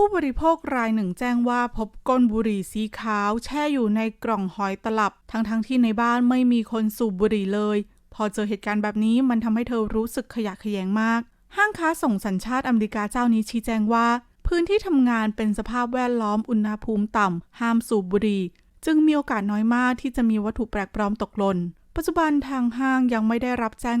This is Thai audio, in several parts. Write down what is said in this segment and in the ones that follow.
ผู้บริโภครายหนึ่งแจ้งว่าพบก้นบุหรี่สีขาวแช่อยู่ในกล่องหอยตลับ ทั้งๆทที่ในบ้านไม่มีคนสูบบุหรี่เลย พอเจอเหตุการณ์แบบนี้มันทำให้เธอรู้สึกขยะแขยงมาก ห้างค้าส่งสัญชาติอเมริกาเจ้านี้ชี้แจงว่า พื้นที่ทำงานเป็นสภาพแวดล้อมอุณหภูมิต่ำห้ามสูบบุหรี่ จึงมีโอกาสน้อยมากที่จะมีวัตถุแปลกปลอมตกหล่น ปัจจุบันทางห้างยังไม่ได้รับแจ้ง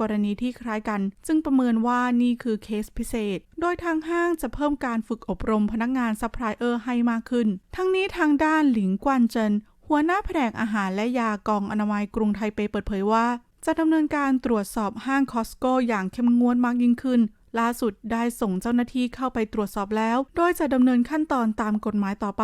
กรณีที่คล้ายกัน จึงประเมินว่านี่คือเคสพิเศษ โดยทางห้างจะเพิ่มการฝึกอบรมพนักงานซัพพลายเออร์ให้มากขึ้น ทั้งนี้ทางด้านหลิงกวนเจินหัวหน้าแผนกอาหารและยากองอนามัยกรุงไทเปเปิดเผยว่า จะดำเนินการตรวจสอบห้างคอสโกอย่างเข้มงวดมากยิ่งขึ้น ล่าสุดได้ส่งเจ้าหน้าที่เข้าไปตรวจสอบแล้ว โดยจะดำเนินขั้นตอนตามกฎหมายต่อไป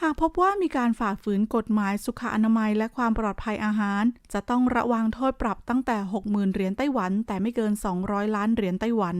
หากพบว่ามีการฝ่าฝืนกฎหมายสุขอนามัยและความปลอดภัยอาหาร จะต้องระวังโทษปรับตั้งแต่ 60,000 เหรียญไต้หวัน แต่ไม่เกิน 200 ล้านเหรียญไต้หวัน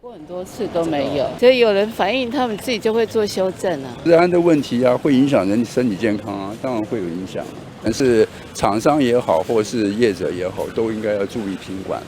过很多次都没有，所以有人反映，他们自己就会做修正啊。治安的问题啊，会影响人身体健康啊，当然会有影响。但是厂商也好，或是业者也好，都应该要注意品管。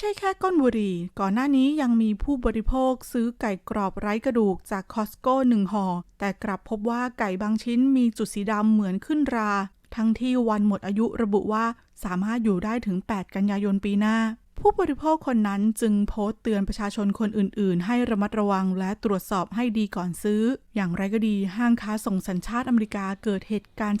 ไม่ใช่แค่ก้นบุหรี่ ก่อนหน้านี้ยังมีผู้บริโภคซื้อไก่กรอบไร้กระดูกจากคอสโก้หนึ่งห่อ แต่กลับพบว่าไก่บางชิ้นมีจุดสีดำเหมือนขึ้นรา ทั้งที่วันหมดอายุระบุว่าสามารถอยู่ได้ถึง 8 กันยายนปีหน้า ผู้บริโภคคนนั้นจึงโพสต์เตือนประชาชนคนอื่น ๆ ให้ระมัดระวังและตรวจสอบให้ดีก่อนซื้อ อย่างไรก็ดีห้างค้าส่งสัญชาติอเมริกาเกิดเหตุการณ์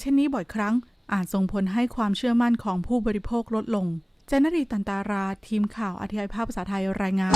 เช่นนี้บ่อยครั้ง อาจส่งผลให้ความเชื่อมั่นของผู้บริโภคลดลง จนนรีตันตาราทีมข่าวอธิบายภาพภาษาไทยรายงาน